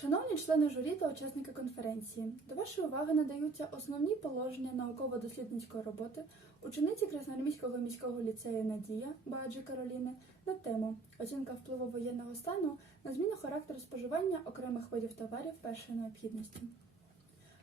Шановні члени журі та учасники конференції, до вашої уваги надаються основні положення науково-дослідницької роботи учениці Красноармійського міського ліцею Надія Баджі Кароліни на тему Оцінка впливу воєнного стану на зміну характеру споживання окремих видів товарів першої необхідності.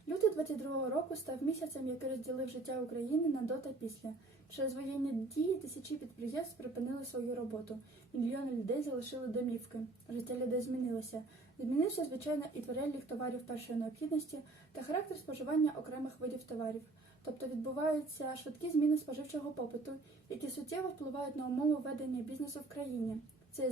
Лютий 22-го року став місяцем, який розділив життя України на до та після. Через воєнні дії тисячі підприємств припинили свою роботу. Мільйони людей залишили домівки. Життя людей змінилося. Змінився, звичайно, і перелік товарів першої необхідності та характер споживання окремих видів товарів. Тобто відбуваються швидкі зміни споживчого попиту, які суттєво впливають на умови ведення бізнесу в країні. Це і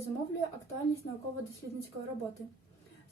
зумовлює актуальність науково-дослідницької роботи.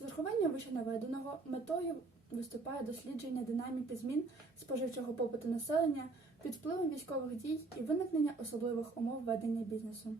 З урахуванням вищенаведеного метою виступає дослідження динаміки змін споживчого попиту населення під впливом військових дій і виникнення особливих умов ведення бізнесу.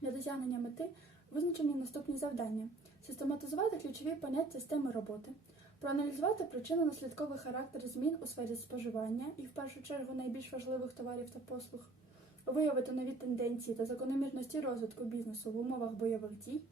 Для досягнення мети визначені наступні завдання: систематизувати ключові поняття системи роботи, проаналізувати причинно-наслідковий характер змін у сфері споживання і, в першу чергу, найбільш важливих товарів та послуг, виявити нові тенденції та закономірності розвитку бізнесу в умовах бойових дій,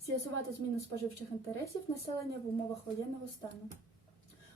з'ясувати зміну споживчих інтересів населення в умовах воєнного стану.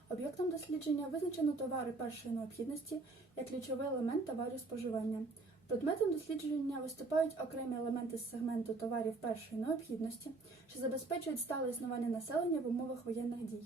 Об'єктом дослідження визначено товари першої необхідності як ключовий елемент товарів споживання. Предметом дослідження виступають окремі елементи з сегменту товарів першої необхідності, що забезпечують стале існування населення в умовах воєнних дій.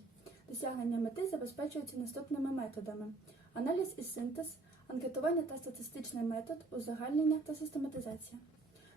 Досягнення мети забезпечується наступними методами: аналіз і синтез, анкетування та статистичний метод, узагальнення та систематизація.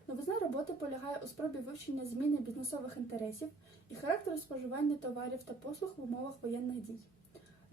Новизна роботи полягає у спробі вивчення зміни бізнесових інтересів і характеру споживання товарів та послуг в умовах воєнних дій.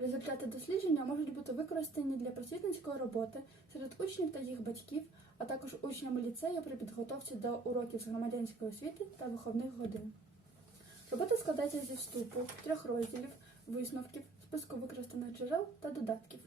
Результати дослідження можуть бути використані для просвітницької роботи серед учнів та їх батьків, а також учнями ліцею при підготовці до уроків з громадянської освіти та виховних годин. Робота складається зі вступу, трьох розділів, висновків, списку використаних джерел та додатків.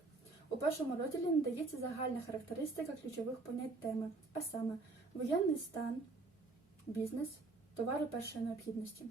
У першому розділі надається загальна характеристика ключових понять теми, а саме воєнний стан, бізнес, товари першої необхідності.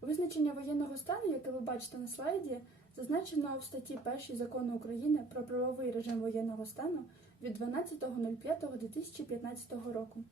Визначення воєнного стану, яке ви бачите на слайді, зазначено в статті 1 закону України про правовий режим воєнного стану від 12.05.2015 року.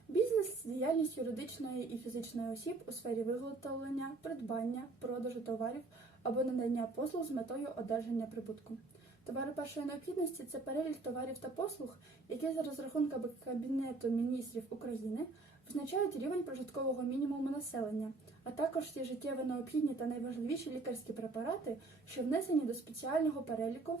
Бізнес діяльність юридичної і фізичної осіб у сфері виготовлення, придбання, продажу товарів або надання послуг з метою одержання прибутку. Товари першої необхідності це перелік товарів та послуг, які за розрахунками Кабінету міністрів України визначають рівень прожиткового мінімуму населення, а також є життєво необхідні та найважливіші лікарські препарати, що внесені до спеціального переліку,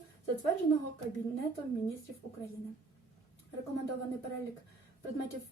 затвердженого Кабінетом міністрів України. Рекомендований перелік предметів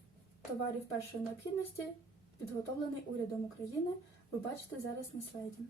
товарів першої необхідності, підготовлений урядом України, ви бачите зараз на слайді.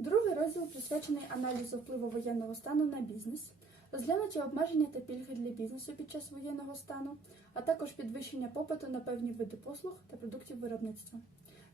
Другий розділ присвячений аналізу впливу воєнного стану на бізнес, розглянуті обмеження та пільги для бізнесу під час воєнного стану, а також підвищення попиту на певні види послуг та продуктів виробництва.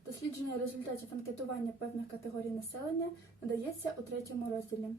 Дослідження результатів анкетування певних категорій населення надається у третьому розділі.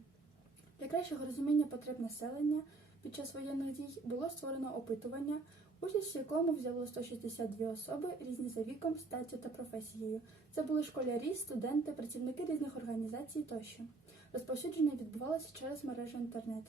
Для кращого розуміння потреб населення під час воєнних дій було створено опитування, участь в якому взяло 162 особи різні за віком, статтю та професією. Це були школярі, студенти, працівники різних організацій тощо. Розповсюдження відбувалося через мережу інтернет.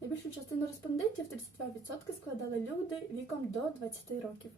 Найбільшу частину респондентів 32% складали люди віком до 20 років.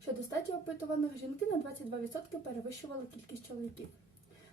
Щодо статі опитуваних, жінки на 22% перевищували кількість чоловіків.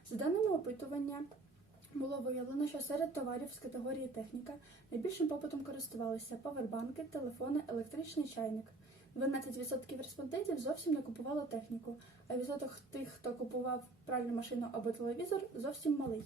За даними опитування, було виявлено, що серед товарів з категорії техніка найбільшим попитом користувалися павербанки, телефони, електричний чайник. 12% респондентів зовсім не купувало техніку, а відсоток тих, хто купував пральну машину або телевізор, зовсім малий.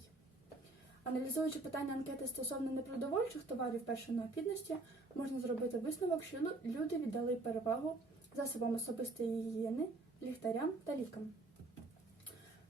Аналізуючи питання анкети стосовно непродовольчих товарів першої необхідності, можна зробити висновок, що люди віддали перевагу засобам особистої гігієни, ліхтарям та лікам.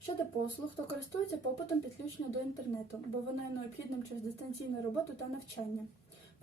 Щодо послуг, то користуються попитом підключення до інтернету, бо воно є необхідним через дистанційну роботу та навчання.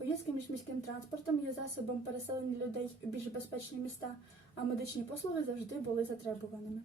Поїздки між міським транспортом є засобом переселення людей у більш безпечні міста, а медичні послуги завжди були затребуваними.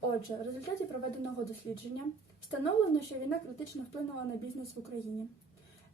Отже, в результаті проведеного дослідження встановлено, що війна критично вплинула на бізнес в Україні.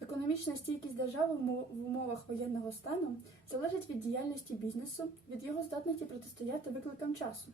Економічна стійкість держави в умовах воєнного стану залежить від діяльності бізнесу, від його здатності протистояти викликам часу.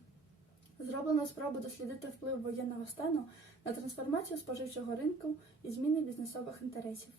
Зроблено спробу дослідити вплив воєнного стану на трансформацію споживчого ринку і зміни бізнесових інтересів.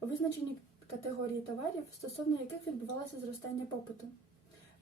У визначенні категорії товарів, стосовно яких відбувалося зростання попиту.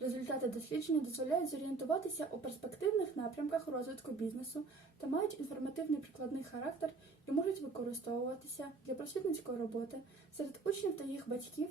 Результати дослідження дозволяють зорієнтуватися у перспективних напрямках розвитку бізнесу та мають інформативний прикладний характер і можуть використовуватися для просвітницької роботи серед учнів та їх батьків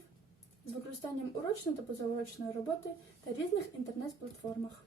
з використанням урочної та позаурочної роботи та різних інтернет-платформах.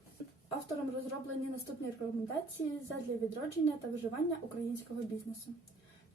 Автором розроблені наступні рекомендації задля відродження та виживання українського бізнесу.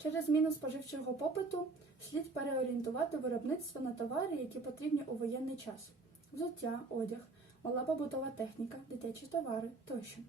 Через зміну споживчого попиту слід переорієнтувати виробництво на товари, які потрібні у воєнний час: взуття, одяг, мала побутова техніка, дитячі товари тощо.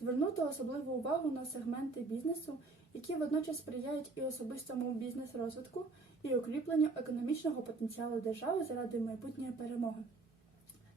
Звернути особливу увагу на сегменти бізнесу, які водночас сприяють і особистому бізнес-розвитку, і укріпленню економічного потенціалу держави заради майбутньої перемоги.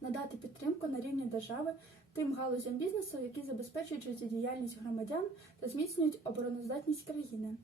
Надати підтримку на рівні держави тим галузям бізнесу, які забезпечують життєдіяльність громадян та зміцнюють обороноздатність країни.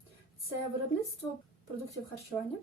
Це виробництво продуктів харчування,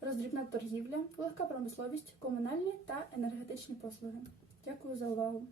роздрібна торгівля, легка промисловість, комунальні та енергетичні послуги. Дякую за увагу.